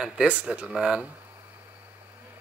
And this little man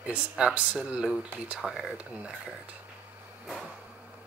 is absolutely tired and knackered.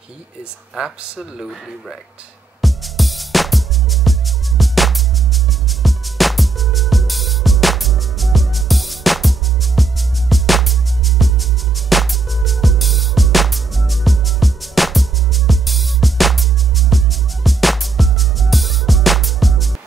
He is absolutely wrecked.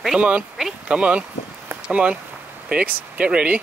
Ready? Come on. Ready? Come on. Come on. Pigs, get ready.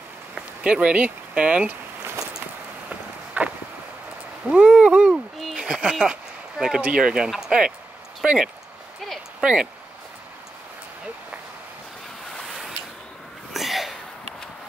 Get ready and Woohoo! like a deer again. Hey, bring it. Get it. Bring it.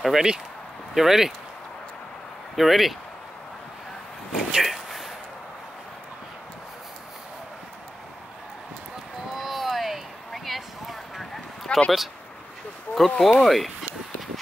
Are you ready? You ready? You ready? Get it. Good boy. Bring it. Drop it. Good boy.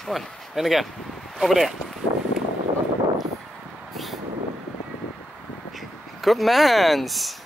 Come on. And again. Over there. Good mans.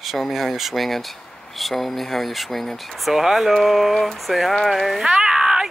Show me how you swing it. Show me how you swing it. So hello. Say hi. Hi!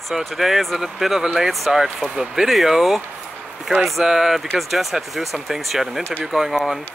So today is a little bit of a late start for the video because uh, because Jess had to do some things. She had an interview going on,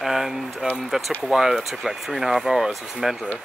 and um, that took a while. That took like three and a half hours. It was mental.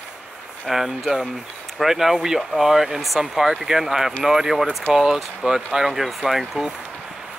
And um, right now we are in some park again. I have no idea what it's called, but I don't give a flying poop.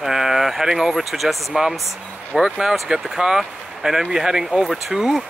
Uh, heading over to Jess's mom's work now to get the car, and then we're heading over to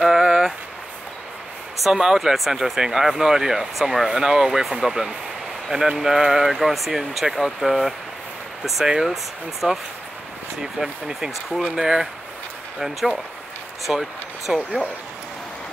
uh, some outlet center thing. I have no idea. Somewhere an hour away from Dublin, and then uh, go and see and check out the the sales and stuff. See if anything's cool in there, and yeah. So so yeah.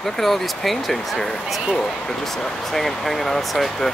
Look at all these paintings here. It's cool. They're just uh, hanging hanging outside the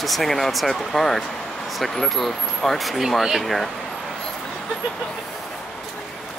just hanging outside the park. It's like a little art flea market here.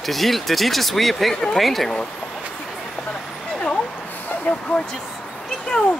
Did he did he just wee a, pa- a painting or? Hello. Hello, gorgeous. Hello.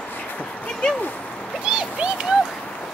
Hello. Petite, big look.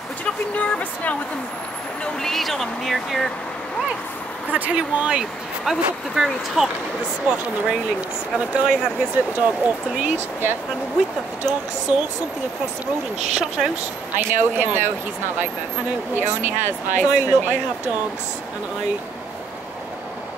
Would you not be nervous now with them with no lead on him near here? Right. Because I tell you why. I was up the very top with a swat on the railings, and a guy had his little dog off the lead. Yeah. And with that, the dog saw something across the road and shot out. I know him Gone. though. He's not like that. I know He only has eyes I, for me. I have dogs, and I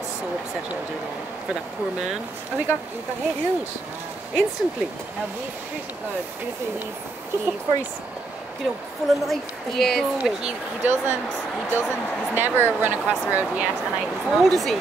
so upset all day long for that poor man. Oh, we got we got hit. Killed ah. instantly. No, he's pretty good. He's, he's, looked very, you know, full of life. he is, but he he doesn't he doesn't he's never run across the road yet, and I he's How old is he?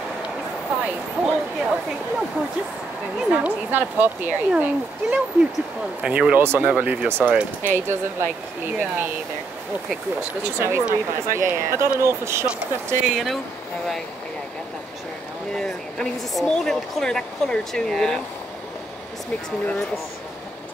He's five. Oh, yeah, okay. Hello, gorgeous. So he's not he's not a puppy or Hello. anything. Hello, beautiful. And he would also never leave your side. Yeah, he doesn't like leaving Yeah. me either. Okay, good. Let's He's just no, not worry because I, Yeah, yeah. I got an awful shock that day, you know. Oh, right. Oh, yeah, I get that for sure. No one likes Yeah. And he was a small Awful. little colour, that colour too, you know. This makes me nervous.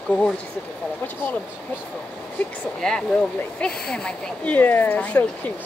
Gorgeous little fella. What do you call him? Pixel. Pixel. Yeah. Lovely. Fits him, I think. Yeah, He's so tiny. cute.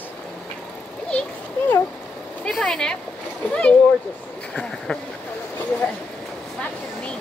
You know, Say bye now. Gorgeous. Slap his knee.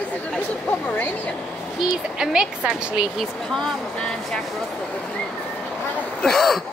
Is it a little Pomeranian? He's a mix, actually. He's Pom and Jack Russell, but he.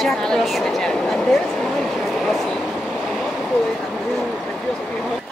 Jack personality of Russell. Jack. And there's my Jack Russell. One boy and rude and just behind.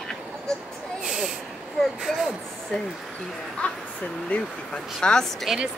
And. For God's sake, he's absolutely fantastic. In his,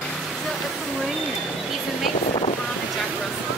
he's a mix of Pom and Jack Russell.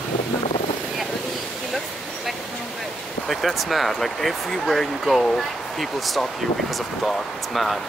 Yeah, but he, he looks like a home goat. Like that's mad. Like everywhere you go, people stop you because of the dog. It's mad.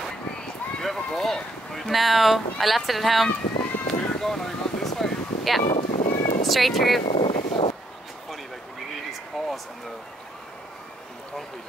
You have a ball. No, I left it at home. Where are you going? Are you going this way? Yeah, straight through. Funny, like when you hear his paws on the, on the concrete.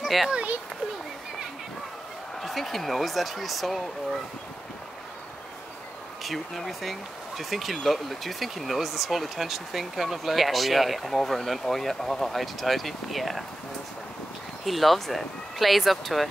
Like, Yeah. Do you think he knows that he's so uh, cute and everything? Do you think he lo- do you think he knows this whole attention thing kind of like? Yeah, oh sure, yeah, I come over and then oh yeah, oh highty tighty. Yeah. Yeah. He loves it. Plays up to it.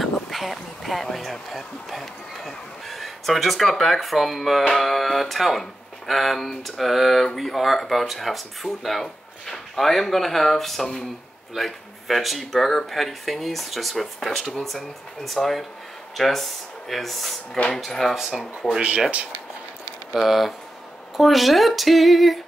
Oh, pet me, pet me. Oh yeah, pet me, pet me, pet me. So we just got back from uh, town and uh, we are about to have some food now. I am gonna have some like veggie burger patty thingies just with vegetables in, inside. Jess is going to have some courgette. Uh, courgette!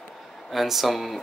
And some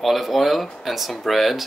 olive oil and some bread.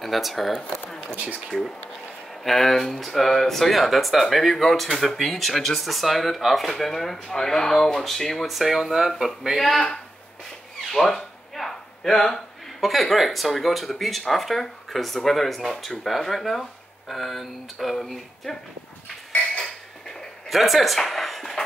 And that's her. And she's cute. And uh, so yeah, that's that. Maybe we go to the beach. I just decided after dinner. I don't know what she would say on that, but maybe. Yeah. What? Yeah. Yeah. Okay, great. So we go to the beach after, because the weather is not too bad right now. And um, yeah. That's it.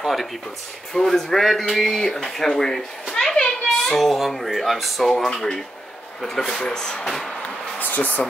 Party peoples. Food is ready and can't wait. Hi, Bender. So hungry. I'm so hungry. But look at this. It's just some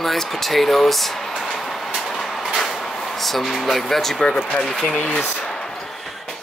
nice potatoes. Some like veggie burger patty thingies.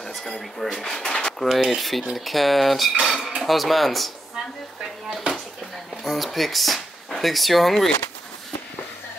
That's gonna be great. Great, feeding the cat. How's man's? Man's is good. He had a chicken dinner. Eh? How's pigs? Pigs, you're hungry.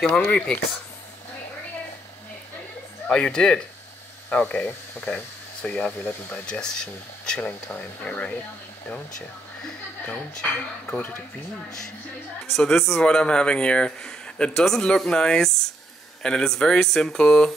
You're hungry, pigs. Oh, you did? Okay, okay. So you have your little digestion chilling time here, right? Don't you? Don't you? Go to the beach. So this is what I'm having here. It doesn't look nice, and it is very simple,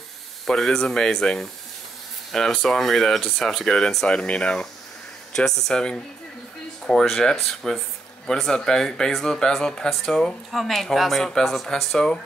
but it is amazing. And I'm so hungry that I just have to get it inside of me now. Jess is having courgette with, what is that, ba- basil, basil pesto? Homemade, homemade basil, pesto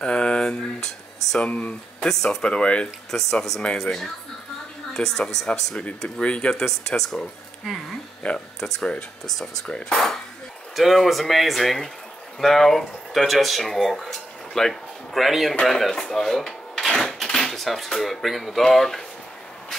and some this stuff by the way this stuff is amazing this stuff is absolutely where you get this Tesco. Mm-hmm. yeah that's great. This stuff is great. Dinner was amazing. Now digestion walk. Like granny and granddad style. Just have to do it. Bring in the dog.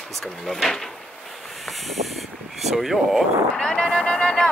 He's gonna love it. So you're No, no, no, no, no, no.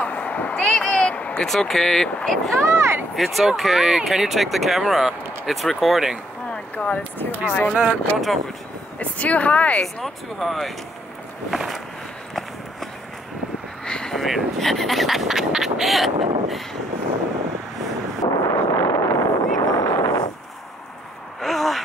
David, it's okay. It's on. it's too okay. high. can you take the camera? It's recording. Oh my god, it's too Please high. don't let it, don't drop it. It's too high. It's not too high. I made it.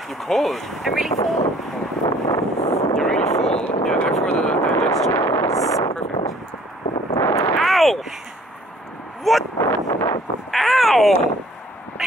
You're cold. I'm really full. You're really full. Yeah, therefore the digestion is perfect. Ow! What? Ow! I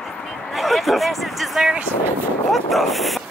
just need a little bit of dessert. What the f-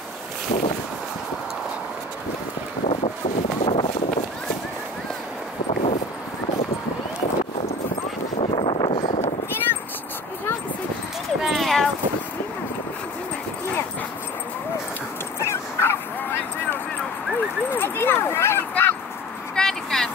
Grand, he's grand.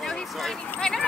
No, he's fine. He's fine. No,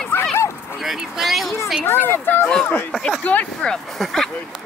no, he's fine. He's, he's well able to sing. sing It's good for him.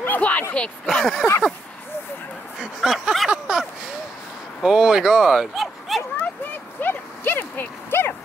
Go on, pigs. Go on. Oh my god. Get him. Get him, pig. Get him.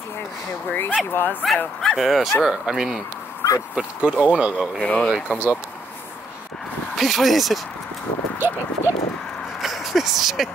See how, how worried he was, so. Yeah, sure. I mean, but but good owner though, you know, that comes up. Pig, what is it? Get him. Get him. This chain.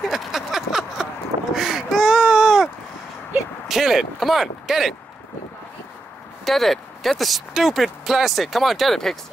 Oh Kill it! Come on, get it! Get it! Get the stupid plastic! Come on, get it, pigs!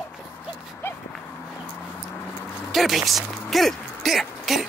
Get it, pigs! Get it! There! Get it!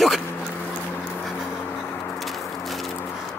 Look!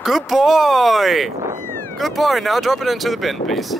Good boy! Good boy! Now drop it into the bin, please.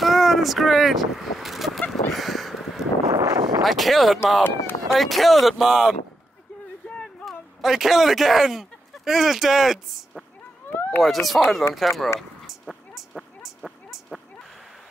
Ah, that's great! I killed it, Mom! I killed it, Mom! I killed it again! Is it dead? Oh, I just fired it on camera.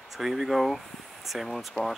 So here we go, same old spot.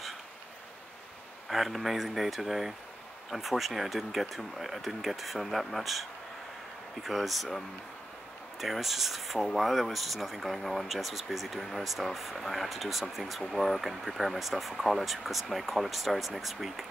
I had an amazing day today. Unfortunately, I didn't get to I- didn't get to film that much because um, there was just for a while there was just nothing going on. Jess was busy doing her stuff, and I had to do some things for work and prepare my stuff for college because my college starts next week,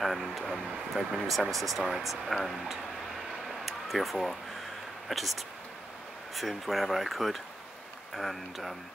and um, like my new semester starts, and therefore I just filmed whenever I could, and um,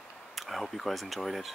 I hope you guys enjoyed it.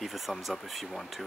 Leave a thumbs up if you want to.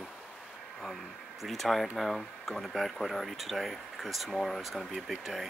I'm really tired now, going to bed quite early today because tomorrow is going to be a big day.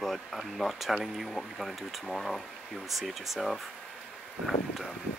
But I'm not telling you what we're going to do tomorrow. You will see it yourself. And um,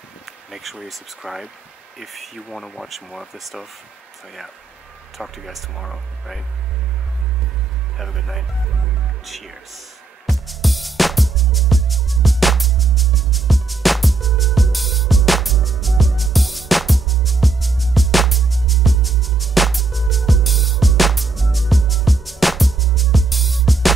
make sure you subscribe if you want to watch more of this stuff. So yeah, talk to you guys tomorrow, right? Have a good night. Cheers.